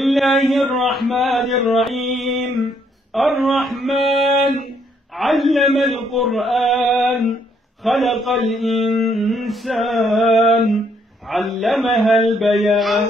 الله الرحمن الرحيم الرحمن علم القرآن خلق الإنسان علمها البيان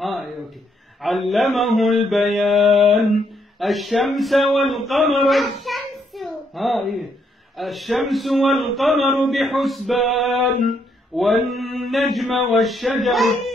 علمه علمه البيان الشمس والقمر الشمس ها إيه الشمس والقمر بحسبان والنجم والشجر والنجم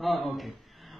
ها أوكي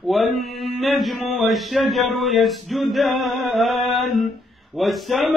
والنجم والشجر يسجدان والسماء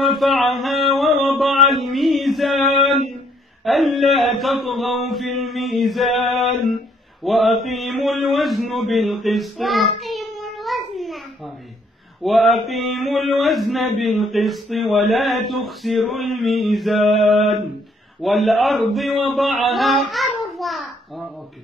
رفعها ووضع الميزان ألا تطغوا في الميزان وأقيموا الوزن بالقسط وأقيموا الوزن. وأقيموا الوزن بالقسط ولا تخسروا الميزان والأرض وضعها والأرض. آه أوكي.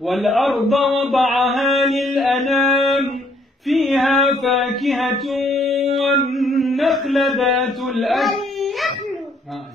والأرض وضعها للأنام فيها فاكهة والنخل ذات الأكل. أيوة.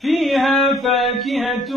فيها فاكهة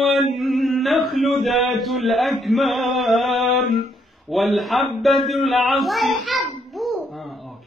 والنخل ذات الأكمام. والحب ذو العصف. والحب. آه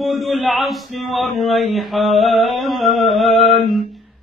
ذو العصف والريحان.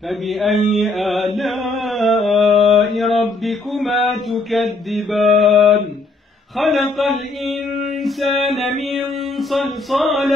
فبأي آلاء ربكما تكذبان. خلق الإنسان من صلصال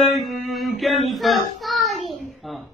كالفخار آه.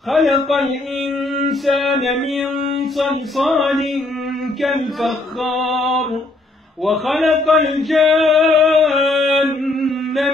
خلق الإنسان من صلصال كالفخار. وخلق الجان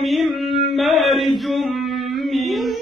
من مارج من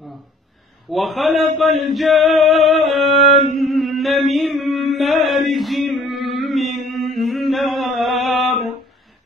آه. وخلق الجان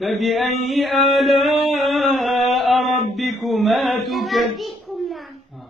فبأي آلاء ربكما تكذبان ربكما.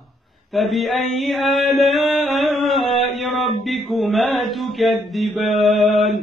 فبأي آلاء ربكما تكذبان؟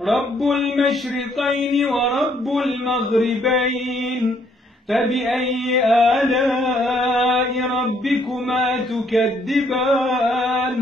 رب المشرقين ورب المغربين. فبأي آلاء ربكما تكذبان؟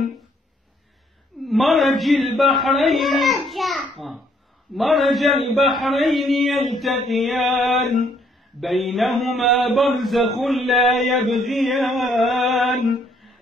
مرج البحرين. مرج. آه. مرج البحرين يلتقيان بينهما برزخ لا يبغيان.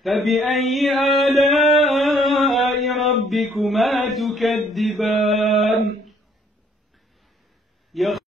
فبأي آلاء ربكما تكذبان؟